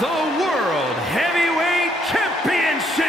the World Heavyweight Championship.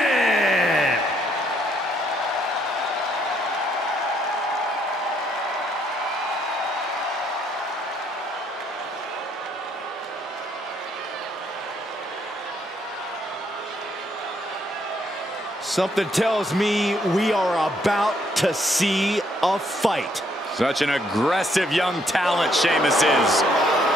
Something tells me we are about to see a fight. Such an aggressive young talent Sheamus is.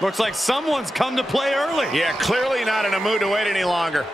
Looks like someone's come to play early. Yeah, clearly not in a mood to wait any longer.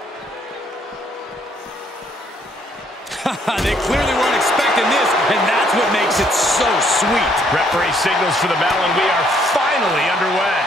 they clearly weren't expecting this, and that's what makes it so sweet. Referee signals for the bell, and we are finally underway.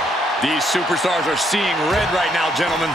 These superstars are seeing red right now, gentlemen.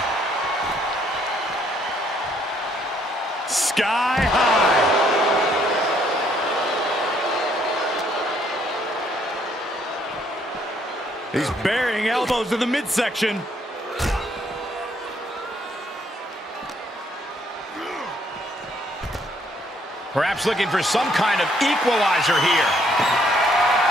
Sky high. He's burying elbows in the midsection. Perhaps looking for some kind of equalizer here.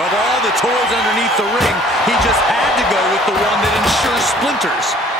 Of all the toys underneath the ring, he just had to go with the one that ensures splinters.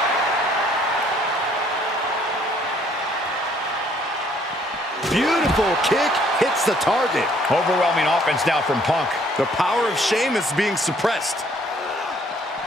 Kick hits the target. Overwhelming offense now from Punk. The power of Sheamus being suppressed.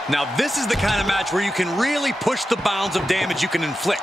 Now, this is the kind of match where you can really push the bounds of damage you can inflict.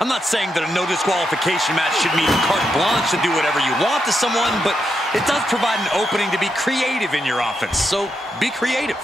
I'm not saying that a no disqualification match should mean carte blanche to do whatever you want to someone, but it does provide an opening to be creative in your offense, so be creative.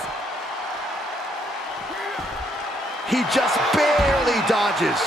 He just barely dodges.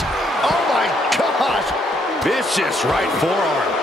Oh my gosh! Vicious right forearm.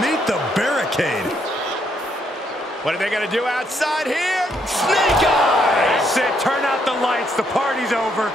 Meet the barricade. What are they going to do outside here? Snake eyes! That's it. Turn out the lights. The party's over.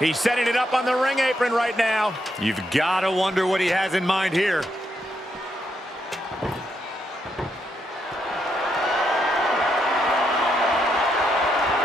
He's setting it up on the ring apron right now. You've got to wonder what he has in mind here.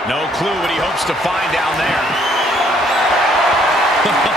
No clue what he hopes to find down there.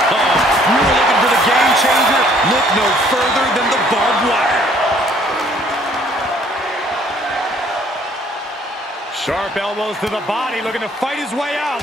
Oh, for the game changer? Look no further than the barbed wire. Sharp elbows to the body, looking to fight his way out.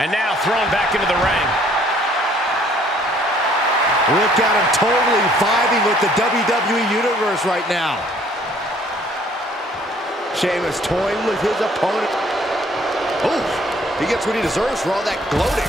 And now thrown back into the ring. Look at him totally vibing with the WWE Universe right now. Sheamus toying with his opponent. Oh, he gets what he deserves for all that gloating.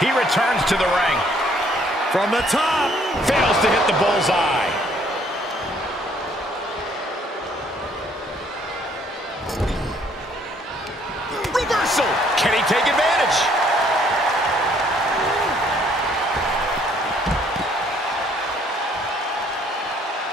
He returns to the ring. From the top, fails to hit the bullseye. Reversal. Can he take advantage?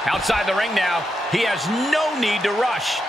Outside the ring now, he has no need to rush.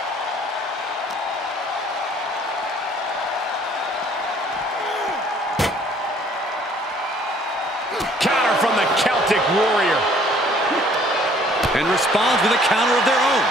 Responds with a counter of their own.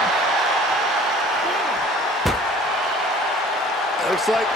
Looks like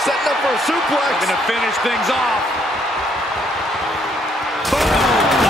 setting up for a suplex. Going to finish things off. Boom!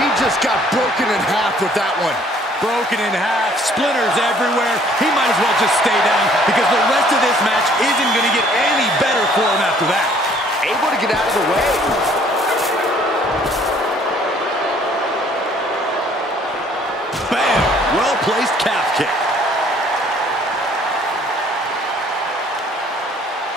He just got broken in half with that one. Broken in half, splinters everywhere. He might as well just stay down because the rest of this match isn't going to get any better for him after that. Able to get out of the way. Well-placed calf kick.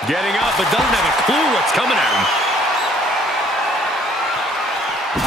Getting up, but doesn't have a clue what's coming at him.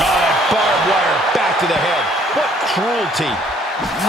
Oh, that barbed wire back to the head. What cruelty.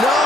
No,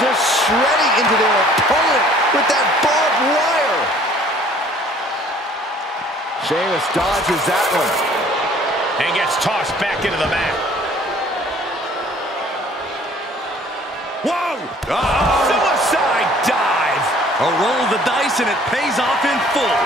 just shredding into their opponent with that barbed wire. Sheamus dodges that one. And gets tossed back into the mat. Whoa! Uh-oh! Suicide dive. A roll of the dice, and it pays off in full.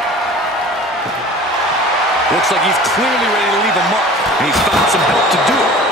Looks like he's clearly ready to leave a mark, and he's found some help to do it.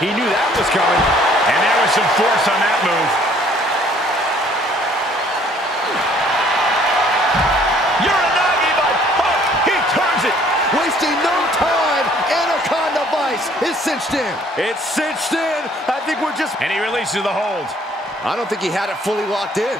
He knew that was coming. And there was some force on that move. Uranage by Punk. He turns it. Wasting no time. Anaconda Vice is cinched in. It's cinched in. I think we're just... And he releases the hold. I don't think he had it fully locked in.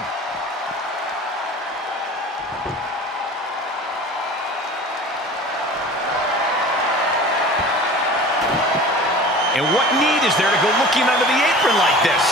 And what need is there to go looking under the apron like this?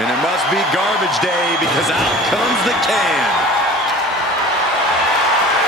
And it must be garbage day because out comes the can.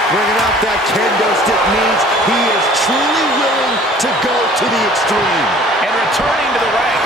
Bringing out that kendo stick means he is truly willing to go to the extreme. And returning to the ring.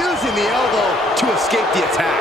Using the elbow to escape the attack.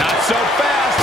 Not so fast.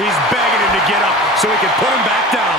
He's begging him to get up so he can put him back down.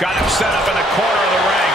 Got him set up in the corner of the ring.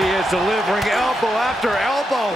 He is delivering elbow after elbow.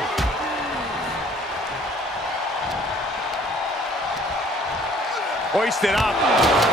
Hoisted up.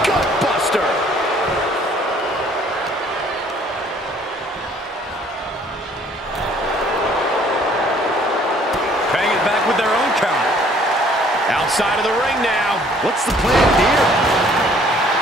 Gutbuster. Paying it back with their own counter. Outside of the ring now. What's the plan here?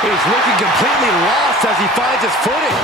He's looking completely lost as he finds his footing.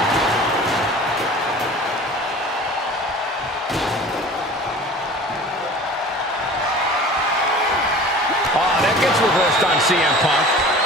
Oh, that gets reversed on CM Punk.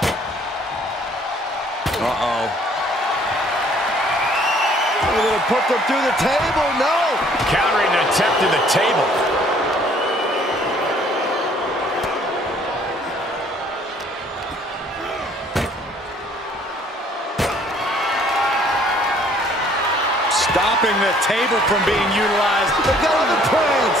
Stopping the table from being utilized. They got other plans.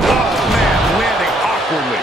Oh, man, landing awkwardly.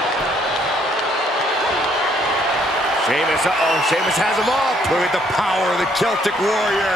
Sheamus, uh-oh. Sheamus has him up. Look at the power of the Celtic Warrior.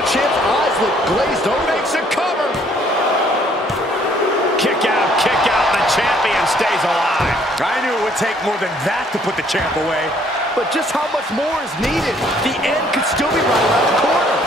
The champ's eyes look glazed over. Makes a cover. Kick out, kick out. The champion stays alive. I knew it would take more than that to put the champ away. But just how much more is needed? The end could still be right around the corner.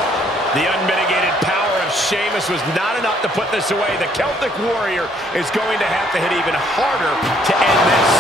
The unmitigated power of Sheamus was not enough to put this away. The Celtic Warrior is going to have to hit even harder to end this.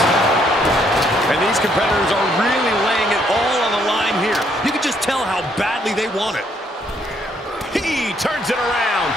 And these competitors are really laying it all on the line here. You can just tell how badly they want it. He turns it around.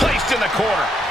Placed in the corner.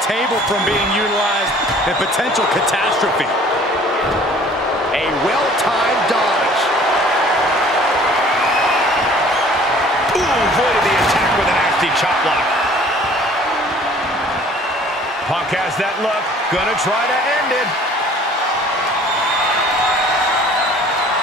Table from being utilized in potential catastrophe. A well-timed dodge. Ooh, avoided the attack with a nasty chop block. Punk has that look. Gonna try to end it.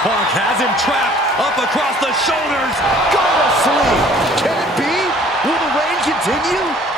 Punk has him trapped up across the shoulders. Go to sleep. Can it be? Will the reign continue?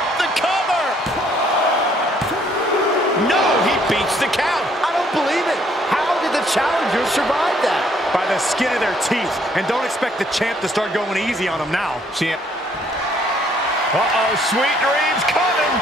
The count. I don't believe it. How did the challengers survive that? By the skin of their teeth. And don't expect the champ to start going easy on him now. Champ. Uh-oh, sweet dreams coming.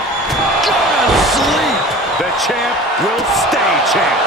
Go to sleep. The champ will stay champ.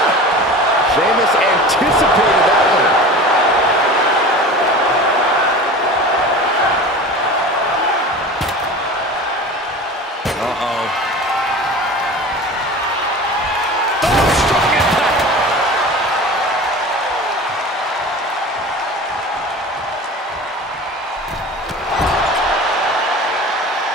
Sheamus anticipated that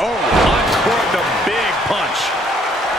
Oh, uncorked a big punch.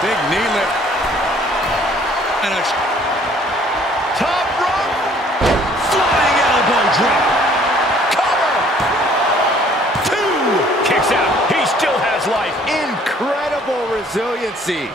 Big knee lift. And a Top rope. flying elbow drop. Cover. Two. Kicks out. He still has life. Incredible resiliency.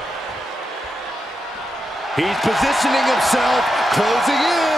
He's positioning himself, closing in.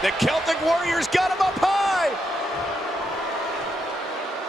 The Celtic Warriors got him up high.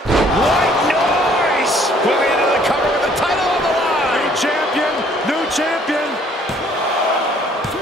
White noise. Moving into the cover with the title on the line. Champion, new champion.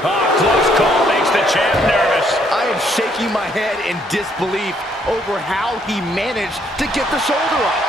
Ah, close call makes the champ nervous. I am shaking my head in disbelief over how he managed to get the shoulder up.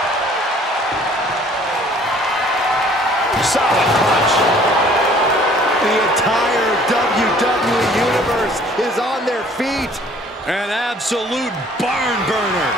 Solid punch. The entire WWE Universe is on their feet. An absolute barn burner.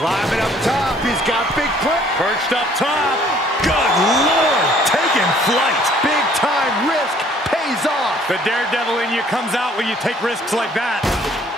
Climbing up top, he's got big play. Perched up top. Good Lord, taking flight. Big time risk pays off. The daredevil in you comes out when you take risks like that.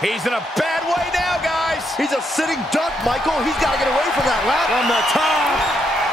He's in a bad way now, guys. He's a sitting duck, Michael. He's got to get away from that lap. From the top.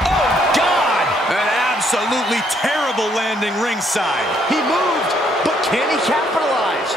Oh, God. An absolutely terrible landing ringside. He moved, but can he capitalize?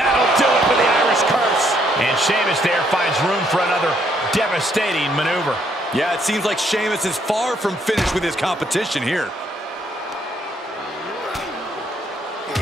That'll do it for the Irish curse. And Sheamus there finds room for another devastating maneuver. Yeah, it seems like Sheamus is far from finished with his competition here.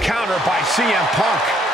Counter by CM Punk.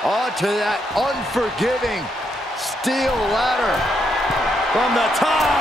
Onto that unforgiving steel ladder. From the top.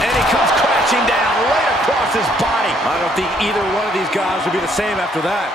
And he comes crashing down right across his body. I don't think either one of these guys will be the same after that.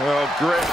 Oh, great.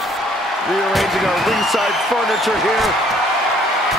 Rearranging our ringside furniture here.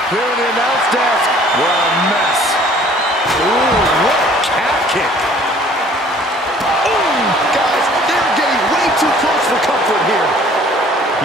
Here in the announce desk. What a mess. Ooh, what a calf kick. Ooh, guys, they're getting way too close for comfort here.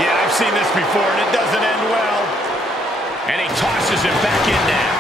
Yeah, I've seen this before, and it doesn't end well. And he tosses him back in now.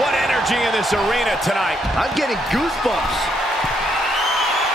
What energy in this arena tonight. I'm getting goosebumps.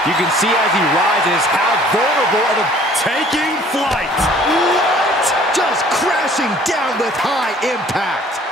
You can see as he rises how vulnerable of a Taking flight. What? Just crashing down with high impact.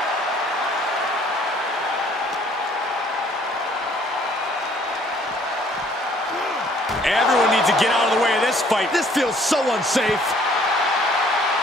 Everyone needs to get out of the way of this fight. This feels so unsafe.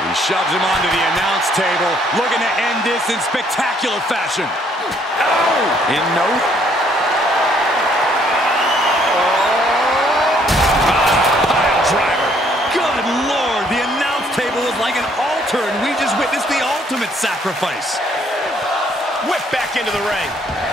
He shoves him onto the announce table, looking to end this in spectacular fashion. Oh! In no... Oh! Pile driver. Good Lord, the announce table is like an altar, and we just witnessed the ultimate sacrifice. Whip back into the ring.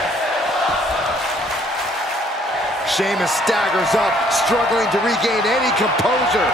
Sheamus staggers up, struggling to regain any composure.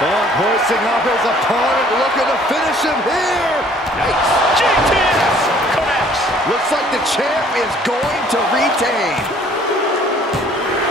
Punk hoisting up his opponent, looking to finish him here. Nice. GTS connects. Looks like the champ is going to retain.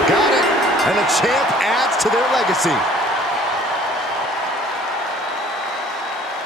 Got it. And the champ adds to their legacy.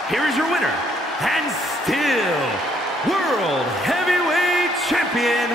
Here is your winner, and still World Heavyweight Champion,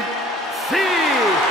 Punk.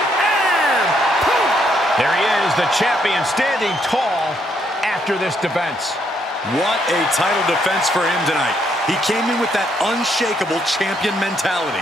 There he is, the champion standing tall after this defense. What a title defense for him tonight. He came in with that unshakable champion mentality.